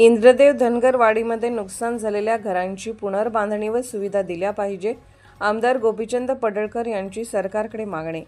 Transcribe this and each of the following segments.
इंद्रदेव धनगरवाडीमध्ये नुकसान झालेल्या घरांची पुनर्बांधणी व सुविधा दिल्या पाहिजे आमदार गोपीचंद पडळकर यांची सरकारकडे मागणी.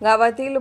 गावातील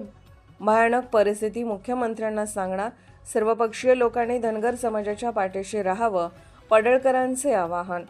भयानक परिस्थिती मुख्यमंत्र्यांना सांगणार सर्वपक्षीय लोकांनी धनगर समाजाच्या पाठीशी राहावं पडळकरांचे आवाहन.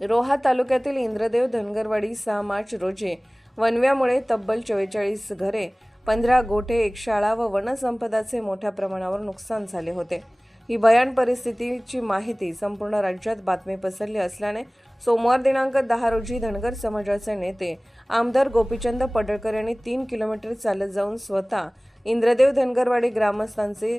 रोहा तालुक्यातील इंद्रदेव धनगरवाडी सहा मार्च रोजी वनव्यामुळे तब्बल चव्वेचाळीस घरे पंधरा गोठे एक शाळा व वनसंपदाचे मोठ्या प्रमाणावर नुकसान झाले होते. ही भयान परिस्थितीची माहिती संपूर्ण राज्यात बातमी पसरली असल्याने सोमवार दिनांक दहा रोजी धनगर समाजाचे नेते आमदार गोपीचंद पडळकर यांनी तीन किलोमीटर चालत जाऊन स्वतः इंद्रदेव धनगरवाडी ग्रामस्थांचे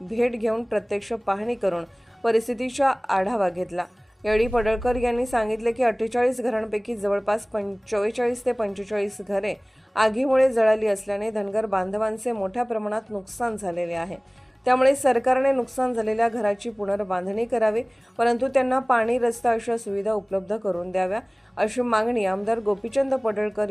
भेट घेऊन प्रत्यक्ष पाहणी करून परिस्थितीचा आढावा घेतला. यावेळी पडळकर यांनी सांगितले की अठ्ठेचाळीस घरांपैकी जवळपास पं चव्वेचाळीस ते पंचेचाळीस घरे आगीमुळे जळाली असल्याने धनगर बांधवांचे मोठ्या प्रमाणात नुकसान झालेले आहे. त्यामुळे सरकारने नुकसान झालेल्या घराची पुनर्बांधणी करावी परंतु त्यांना पाणी रस्ता अशा सुविधा उपलब्ध करून द्याव्या अशी मागणी आमदार गोपीचंद पडळकर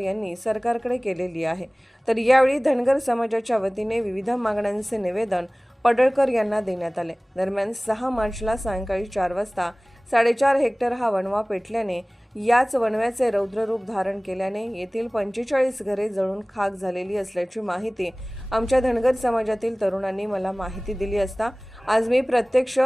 यांनी सरकारकडे केलेली आहे. तर यावेळी धनगर समाजाच्या वतीने विविध मागण्यांचे निवेदन पडळकर यांना देण्यात आले. दरम्यान सहा मार्चला सायंकाळी चार वाजता साडेचार हेक्टर हा वणवा पेटल्याने याच वणव्याचे रौद्ररूप धारण केल्याने येथील पंचेचाळीस घरे जळून खाक झालेली असल्याची माहिती आमच्या धनगर समाजातील तरुणांनी मला माहिती दिली असता आज मी प्रत्यक्ष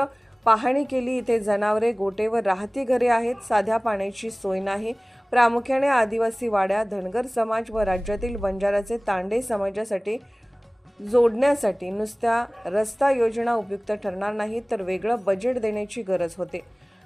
पाहणी केली. इथे जनावरे गोटे व राहती घरे आहेत. साध्या पाण्याची सोय नाही. प्रामुख्याने आदिवासी वाड्या धनगर समाज व राज्यातील बंजाराचे तांडे समाजासाठी जोडण्यासाठी नुसत्या रस्ता योजना उपयुक्त ठरणार नाही तर वेगळं बजेट देण्याची गरज होते.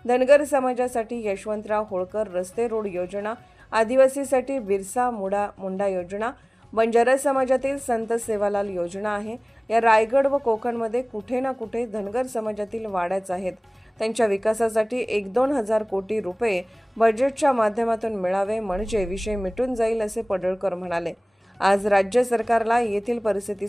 धनगर समाजासाठी यशवंतराव होळकर रस्ते रोड योजना आदिवासीसाठी बिरसा मुडा मुंडा योजना बंजारा समाजातील संत सेवालाल योजना आहे. या रायगड व कोकणमध्ये कुठे ना कुठे धनगर समाजातील वाड्याच आहेत. त्यांच्या विकासासाठी एक दोन हजार कोटी रुपये बजेटच्या माध्यमातून मिळावे म्हणजे विषय मिटून जाईल असे पडळकर म्हणाले. आज राज्य सरकारला येथील परिस्थिती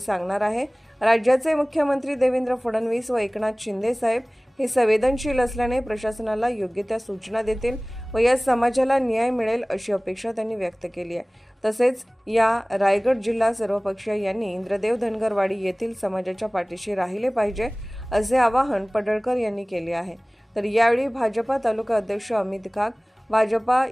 सांगणार आहे. राज्याचे मुख्यमंत्री देवेंद्र फडणवीस व एकनाथ शिंदे साहेब हे संवेदनशील असल्याने प्रशासनाला योग्य त्या सूचना देतील व या समाजाला न्याय मिळेल अशी अपेक्षा त्यांनी व्यक्त केली आहे. तसेच या रायगड जिल्हा सर्वपक्षीय यांनी इंद्रदेव धनगरवाडी येथील समाजाच्या पाठीशी राहिले पाहिजे असे आवाहन पडळकर यांनी केले आहे. तर यावेळी भाजपा तालुका अध्यक्ष अमित काग भाजपा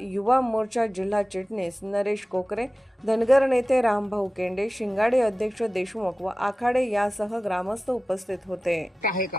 युवा मोर्चा जिल्हा चिटणीस नरेश कोकरे धनगर नेते रामभाऊ केंडे शिंगाडे अध्यक्ष देशमुख व आखाडे यासह ग्रामस्थ उपस्थित होते. आहे का?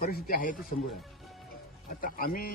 परिस्थिती आहे ती समोर आहे आता आम्ही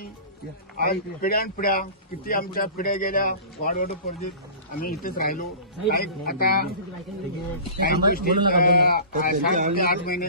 आज पिढ्यान पिढ्या किती आमच्या पिढ्या गेल्या वाढवड पडजीत आम्ही इथेच राहिलो. काही आता काही गोष्टी अं, सात ते आठ महिने.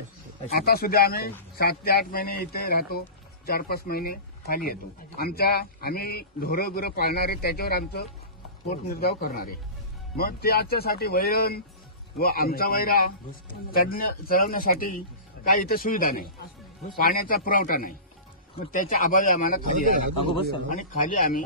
आता सुद्धा आम्ही सात ते आठ महिने इथे राहतो. चार पाच महिने खाली येतो. आमच्या आम्ही ढोरं गुरं पाळणारे त्याच्यावर आमचं पोटनिर्वाह करणारे. मग त्याच्यासाठी वैरण व आमचा वैरा चढण्या चढवण्यासाठी काही इथे सुविधा नाही. पाण्याचा पुरवठा नाही. मग त्याच्या अभावी आम्हाला खाली आणि खाली आम्ही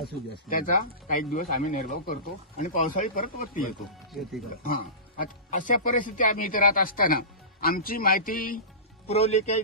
त्याचा काही दिवस आम्ही निर्भाव करतो आणि पावसाळी परत वरती येतो. हा. अशा परिस्थिती आम्ही इथे राहत असताना आमची माहिती पुरवली काही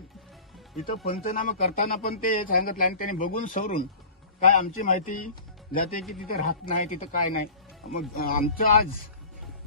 इथं पंचनामा करताना पण ते सांगितलं आणि त्यांनी बघून सवरून काय आमची माहिती जाते की तिथे राहत नाही तिथं काय नाही. मग आमचं आज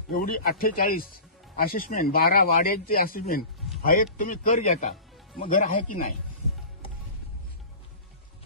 एवढी अठ्ठेचाळीस असिस्टमेंट बारा वाड्यांचे असिस्टमेंट आहेत तुम्ही कर घेता. मग घर आहे की नाही?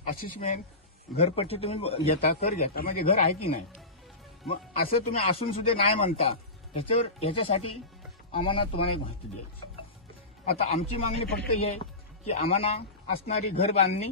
असिस्टमेंट घरपट्टी तुम्ही घेता कर घेता म्हणजे घर आहे की नाही? मग असं तुम्ही असून सुद्धा नाही म्हणता त्याच्यावर ह्याच्यासाठी आम्हाला तुम्हाला एक माहिती द्यायची. आता आमची मागणी फक्त ही आहे की आम्हाला असणारी घर बांधणी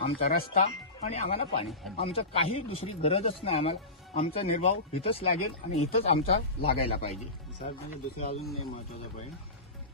आमचा रस्ता आणि आम्हाला पाणी. आमचं काही दुसरी गरजच नाही आम्हाला. आमचा निर्भाव इथंच लागेल आणि इथंच आमचा लागायला पाहिजे. साहेब म्हणजे दुसरं अजून नाही महत्त्वाचा पॉईंट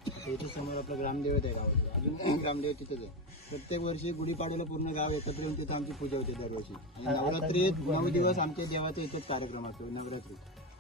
आता इथे समोर आपलं ग्रामदेवत आहे गावाचं अजून ग्रामदेवत तिथंच आहे. प्रत्येक वर्षी गुढीपाडव्याला पूर्ण गाव एकत्र येऊन तिथं आमची पूजा होते दरवर्षी. आणि नवरात्रीत नऊ दिवस आमच्या देवाचा इथंच कार्यक्रम असतो नवरात्री.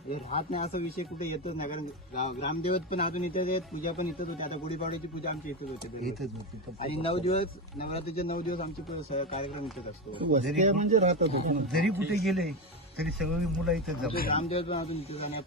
हे राहत नाही असा विषय कुठे येतच नाही. कारण ग्रामदेवत पण अजून इथेच आहेत पूजा पण इथंच होते. आता गुढीपाडव्याची पूजा आमची इथेच होते दरवर्षी. आणि नऊ दिवस नवरात्रीचे नऊ दिवस आमची प- स- कार्यक्रम इथेच असतो. म्हणजे राहतात जरी कुठे गेले तरी सगळी मुलं इथं आमचे जमतात. ग्रामदेवत पण अजून इथेच आणि अं,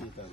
येतात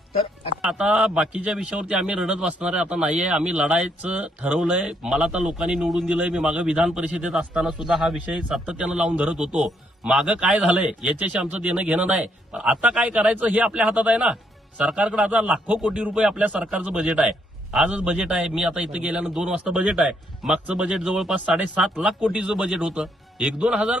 तर आता बाकीच्या विषयावरती आम्ही रडत बसणार आहे. आता नाहीये. आम्ही लढायचं ठरवलंय. मला तर लोकांनी निवडून दिलंय. मी मागं विधान परिषदेत असताना सुद्धा हा विषय सातत्यानं लावून धरत होतो. मागं काय झालंय याच्याशी आमचं देणं घेणं नाही. पण आता काय करायचं हे आपल्या हातात आहे ना. सरकारकडे आता लाखो कोटी रुपये आपल्या सरकारचं बजेट आहे. आजच बजेट आहे. मी आता इथं गेल्यानं दोन वाजता बजेट आहे. मागचं बजेट जवळपास साडेसात लाख कोटीचं बजेट होतं. एक दोन हजार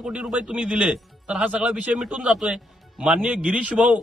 कोटी रुपये तुम्ही दिले तर हा सगळा विषय मिटून जातोय. माननीय गिरीश भाऊ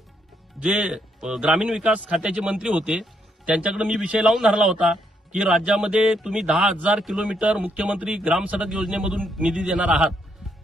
जे ग्रामीण विकास खात्याचे मंत्री होते त्यांच्याकडे मी विषय लावून धरला होता की राज्यामध्ये तुम्ही दहा हजार किलोमीटर मुख्यमंत्री ग्राम सडक योजनेमधून निधी देणार आहात.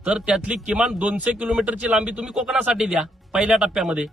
तर त्यातली किमान दोनशे किलोमीटरची लांबी तुम्ही कोकणासाठी द्या पहिल्या टप्प्यामध्ये.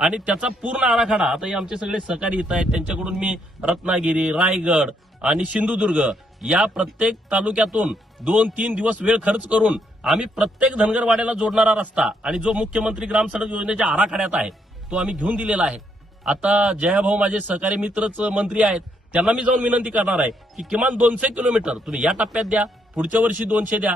आणि त्याचा पूर्ण आराखडा आता हे आमचे सगळे सहकारी येत आहेत त्यांच्याकडून मी रत्नागिरी रायगड आणि सिंधुदुर्ग या प्रत्येक तालुक्यातून दोन तीन दिवस वेळ खर्च करून आम्ही प्रत्येक धनगरवाड्याला जोडणारा रस्ता आणि जो मुख्यमंत्री ग्राम सडक योजनेच्या आराखड्यात आहे तो आम्ही घेऊन दिलेला आहे. आता जयाभाऊ माझे सहकारी मित्रच मंत्री आहेत त्यांना मी जाऊन विनंती करणार आहे की किमान दोनशे किलोमीटर तुम्ही या टप्प्यात द्या पुढच्या वर्षी दोनशे द्या.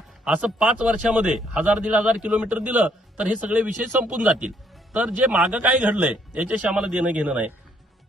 असं पाच वर्षामध्ये हजार दीड हजार किलोमीटर दिलं तर हे सगळे विषय संपून जातील. तर जे मागं काय घडलंय याच्याशी आम्हाला देणं घेणं नाही.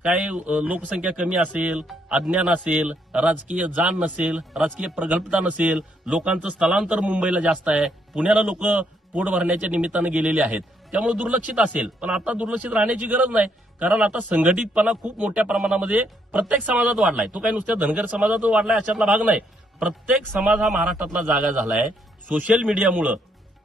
काय लोकसंख्या कमी असेल अज्ञान असेल राजकीय जाण नसेल राजकीय प्रगल्भता नसेल लोकांचं स्थलांतर मुंबईला जास्त आहे पुण्याला लोक पोट भरण्याच्या निमित्तानं गेलेले आहेत. त्यामुळे दुर्लक्षित असेल. पण आता दुर्लक्षित राहण्याची गरज नाही. कारण आता संघटितपणा खूप मोठ्या प्रमाणामध्ये प्रत्येक समाजात वाढलाय. तो काही नुसत्या धनगर समाजात वाढलाय अशातला भाग नाही. प्रत्येक समाज हा महाराष्ट्रातला जागा झालाय. सोशल मीडियामुळं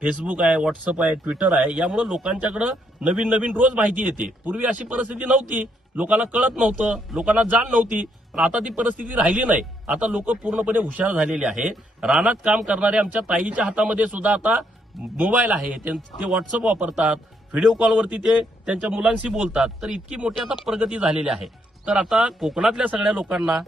फेसबुक आहे व्हॉट्सअप आहे ट्विटर आहे यामुळे लोकांच्याकडे नवीन नवीन रोज माहिती येते. पूर्वी अशी परिस्थिती नव्हती. लोकांना कळत नव्हतं लोकांना जाण नव्हती. पण आता ती परिस्थिती राहिली नाही. आता लोक पूर्णपणे हुशार झालेले आहे रानात काम करणाऱ्या आमच्या ताईच्या हातामध्ये सुद्धा आता मोबाईल आहे. त्यां- ते व्हॉट्सअप वापरतात. व्हिडिओ कॉलवरती ते त्यांच्या मुलांशी बोलतात. तर इतकी मोठी आता प्रगती झालेली आहे. तर आता कोकणातल्या सगळ्या लोकांना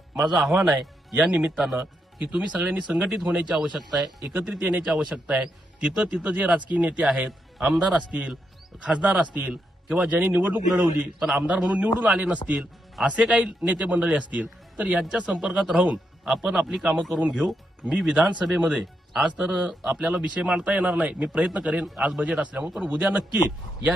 माझं आव्हान आहे या निमित्तानं की तुम्ही सगळ्यांनी संघटित होण्याची आवश्यकता आहे एकत्रित येण्याची आवश्यकता आहे. तिथं तिथं जे राजकीय नेते आहेत आमदार असतील खासदार असतील किंवा ज्यांनी निवडणूक लढवली पण आमदार म्हणून निवडून आले नसतील असे काही नेते मंडळी असतील तर यांच्या संपर्कात राहून आपण आपली कामं करून घेऊ. मी विधानसभेमध्ये आज तर आपल्याला विषय मांडता येणार नाही मी प्रयत्न करेन आज बजेट असल्यामुळे पण उद्या नक्की या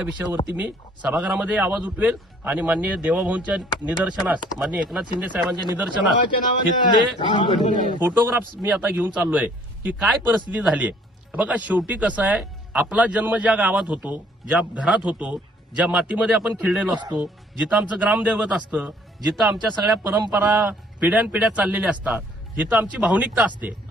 विषयावरती मी सभागृहामध्ये आवाज उठवेल आणि माननीय देवाभाऊंच्या निदर्शनास माननीय एकनाथ शिंदे साहेबांच्या निदर्शनास. तिथले फोटोग्राफ्स मी आता घेऊन चाललोय की काय परिस्थिती झाली आहे बघा शेवटी कसं आहे आपला जन्म ज्या गावात होतो ज्या घरात होतो ज्या मातीमध्ये आपण खेळलेलो असतो जिथं आमचं ग्रामदैवत असतं जिथं आमच्या सगळ्या परंपरा पिढ्यानपिढ्या चाललेल्या असतात जिथं आमची भावनिकता असते.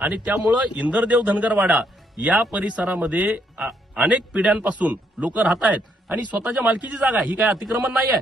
आणि त्यामुळं इंदरदेव धनगरवाडा या परिसरामध्ये अनेक पिढ्यांपासून लोक राहत आहेत आणि स्वतःच्या मालकीची जागा ही काय अतिक्रमण नाही आहे.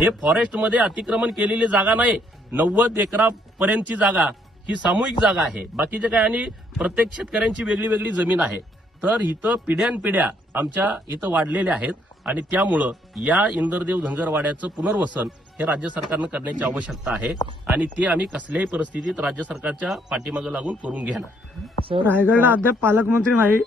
हे फॉरेस्टमध्ये अतिक्रमण केलेली जागा नाही. नव्वद एकरापर्यंतची जागा ही सामूहिक जागा आहे. बाकीचे काय आणि प्रत्येक शेतकऱ्यांची वेगळी वेगळी जमीन आहे. तर इथं पिढ्यानपिढ्या आमच्या इथं वाढलेल्या आहेत. आणि त्यामुळं या इंदरदेव धनगरवाड्याचं पुनर्वसन हे राज्य सरकारनं करण्याची आवश्यकता आहे आणि ते आम्ही कसल्याही परिस्थितीत राज्य सरकारच्या पाठीमागे लागून करून घेणार. रायगडला अद्याप पालकमंत्री नाही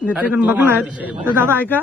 नेतेगण तो मग्न आहेत. तर दादा ऐका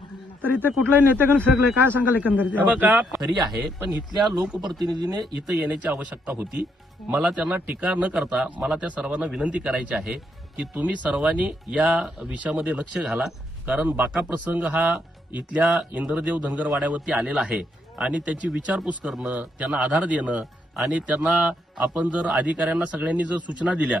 तर इथे कुठलाही नेतेगण फिरले काय सांगाल एकंदरीत? हे बघा खरी आहे पण इथल्या लोकप्रतिनिधीने इथं येण्याची आवश्यकता होती. मला त्यांना टीका न करता मला त्या सर्वांना विनंती करायची आहे की तुम्ही सर्वांनी या विषयामध्ये लक्ष घाला. कारण बाका प्रसंग हा इथल्या इंद्रदेव धनगरवाड्यावरती आलेला आहे. आणि त्याची विचारपूस करणं त्यांना आधार देणं आणि त्यांना आपण जर अधिकाऱ्यांना सगळ्यांनी जर सूचना दिल्या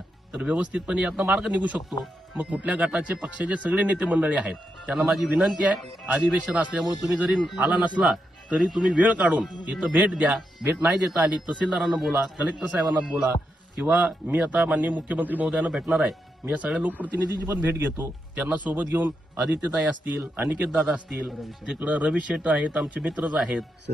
तर व्यवस्थितपणे यातनं मार्ग निघू शकतो. मग कुठल्या गटाचे पक्षाचे सगळे नेते मंडळी आहेत. त्यांना माझी विनंती आहे अधिवेशन असल्यामुळे तुम्ही जरी आला नसला तरी तुम्ही वेळ काढून इथं भेट द्या. भेट नाही देता आली तहसीलदारांना बोला कलेक्टर साहेबांना बोला किंवा मी आता माननीय मुख्यमंत्री महोदयांना भेटणार आहे. मी या सगळ्या लोकप्रतिनिधींची पण भेट घेतो. त्यांना सोबत घेऊन आदित्यताई असतील अनिकेत दादा असतील तिकडं रवी शेट आहेत आमचे मित्रच आहेत.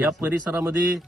या परिसरामध्ये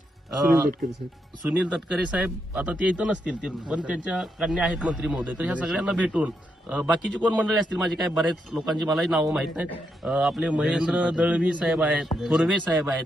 सुनील तटकरे साहेब. आता ते इथं नसतील पण त्यांच्या कन्या आहेत मंत्री महोदय. तर ह्या सगळ्यांना भेटून बाकीची कोण मंडळी असतील? माझे काय बरेच लोकांची मलाही नावं माहीत नाहीत. आपले महेंद्र दळवी साहेब आहेत थोरवे साहेब आहेत.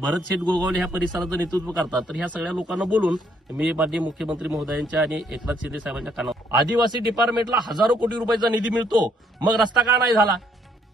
भरत शेठ गोगावले ह्या परिसराचं नेतृत्व करतात. तर ह्या सगळ्या लोकांना बोलून मी माननीय मुख्यमंत्री महोदयांच्या आणि एकनाथ शिंदे साहेबांच्या कानावर आदिवासी डिपार्टमेंटला हजारो कोटी रुपयाचा निधी मिळतो. मग रस्ता का नाही झाला?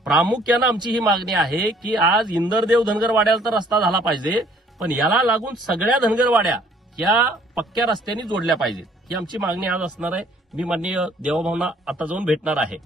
प्रामुख्यानं आमची ही मागणी आहे की आज इंदरदेव धनगरवाड्याला तर रस्ता झाला पाहिजे पण याला लागून सगळ्या धनगरवाड्या या पक्क्या रस्त्यांनी जोडल्या पाहिजेत. ही आमची मागणी आज असणार आहे. मी माननीय देवाभावना आता जाऊन भेटणार आहे.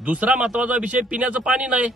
दुसरा महत्त्वाचा विषय पिण्याचं पाणी नाही.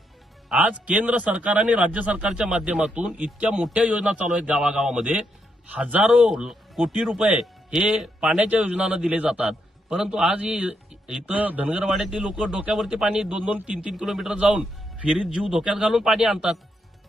आज केंद्र सरकार आणि राज्य सरकारच्या माध्यमातून इतक्या मोठ्या योजना चालू आहेत गावागावामध्ये. हजारो कोटी रुपये हे पाण्याच्या योजनांना दिले जातात. परंतु आज ही इथं धनगरवाड्यातील लोक डोक्यावरती पाणी दोन दोन तीन तीन किलोमीटर जाऊन फिरीत जीव धोक्यात घालून पाणी आणतात.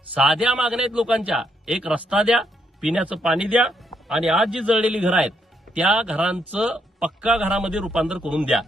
साध्या मागण्या आहेत लोकांच्या. एक रस्ता द्या पिण्याचं पाणी द्या आणि आज जी जळलेली घरं आहेत त्या घरांचं पक्का घरामध्ये रूपांतर करून द्या.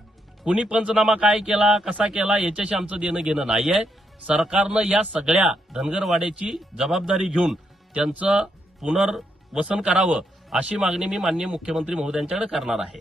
कुणी पंचनामा काय केला कसा केला याच्याशी आमचं देणं घेणं नाहीये. सरकारनं या सगळ्या धनगरवाड्याची जबाबदारी घेऊन त्यांचं पुनर्वसन करावं अशी मागणी मी माननीय मुख्यमंत्री महोदयांच्याकडे करणार आहे.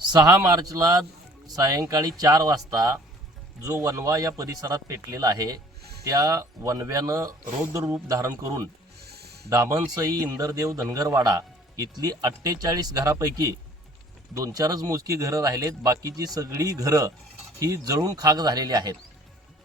सहा मार्चला सायंकाळी चार वाजता जो वनवा या परिसरात पेटलेला आहे त्या वनव्यानं रौद्र रूप धारण करून दामनसई इंदरदेव धनगरवाडा इथली अठ्ठेचाळीस घरापैकी दोन चारच मोजकी घरं राहिलेत बाकीची सगळी घरं ही जळून खाक झालेली आहेत.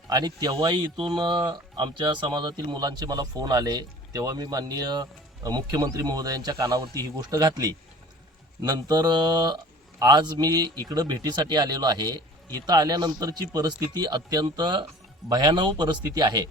आणि तेव्हाही इथून आमच्या समाजातील मुलांचे मला फोन आले तेव्हा मी माननीय मुख्यमंत्री महोदयांच्या कानावरती ही गोष्ट घातली. नंतर आज मी इकडं भेटीसाठी आलेलो आहे. इथं आल्यानंतरची परिस्थिती अत्यंत भयानक परिस्थिती आहे.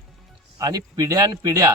आणि पिढ्यानपिढ्या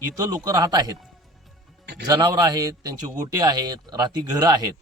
इथं लोक राहत आहेत. जनावरं आहेत त्यांची गोटे आहेत राती घरं आहेत.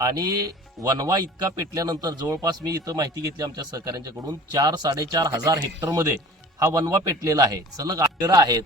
आणि वनवा इतका पेटल्यानंतर जवळपास मी इथं माहिती घेतली आमच्या सहकाऱ्यांच्याकडून चार साडेचार हजार हेक्टरमध्ये हा वनवा पेटलेला आहे. सलग घरं आहेत.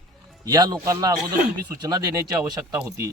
या लोकांना अगोदर तुम्ही सूचना देण्याची आवश्यकता होती.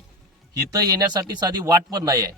इथं येण्यासाठी साधी वाट पण नाही आहे.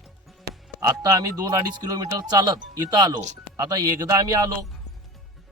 आता आम्ही दोन अडीच किलोमीटर चालत इथं आलो. आता एकदा आम्ही आलो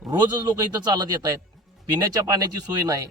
रोजच लोक इथं चालत येत आहेत पिण्याच्या पाण्याची सोय नाही.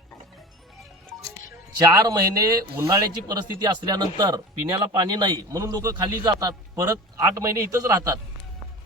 चार महिने उन्हाळ्याची परिस्थिती असल्यानंतर पिण्याला पाणी नाही म्हणून लोक खाली जातात. परत आठ महिने इथंच राहतात.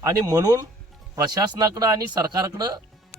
आणि म्हणून प्रशासनाकडं आणि सरकारकडं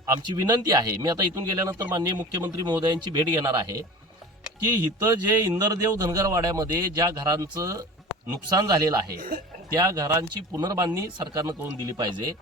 आमची विनंती आहे. मी आता इथून गेल्यानंतर माननीय मुख्यमंत्री महोदयांची भेट घेणार आहे की इथं जे इंदरदेव धनगरवाड्यामध्ये ज्या घरांचं नुकसान झालेलं आहे त्या घरांची पुनर्बांधणी सरकारनं करून दिली पाहिजे.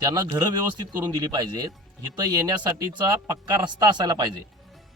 त्यांना घरं व्यवस्थित करून दिली पाहिजेत. इथं येण्यासाठीचा पक्का रस्ता असायला पाहिजे.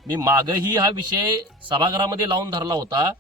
मी मागही हा विषय सभागृहामध्ये लावून धरला होता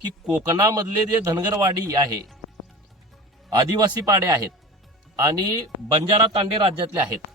की कोकणामधले जे धनगरवाडी आहे आदिवासी पाडे आहेत आणि बंजारा तांडे राज्यातले आहेत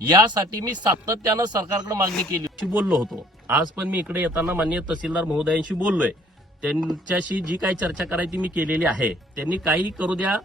यासाठी मी सातत्यानं सरकारकडे मागणी केली बोललो होतो. आज पण मी इकडे येताना माननीय तहसीलदार महोदयांशी बोललोय. त्यांच्याशी जी काही चर्चा करायची मी केलेली आहे त्यांनी काही करू द्या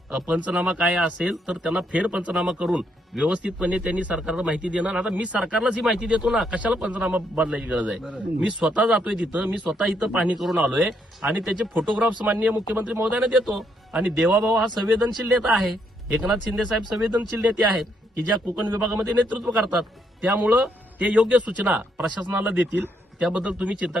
पंचनामा काय असेल तर त्यांना फेर पंचनामा करून व्यवस्थितपणे त्यांनी सरकारला माहिती देणार. आता मी सरकारलाच ही माहिती देतो ना कशाला पंचनामा बदलायची गरज आहे? मी स्वतः जातोय तिथं मी स्वतः इथं पाहणी करून आलोय आणि त्याचे फोटोग्राफ्स माननीय मुख्यमंत्री महोदयांना देतो. आणि देवाभाऊ हा संवेदनशील नेता आहे. एकनाथ शिंदे साहेब संवेदनशील नेते आहेत की ज्या कोकण विभागामध्ये नेतृत्व करतात. त्यामुळं ते योग्य सूचना प्रशासनाला देतील. त्याबद्दल तुम्ही चिंता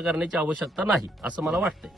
करण्याची आवश्यकता नाही असं मला वाटतंय.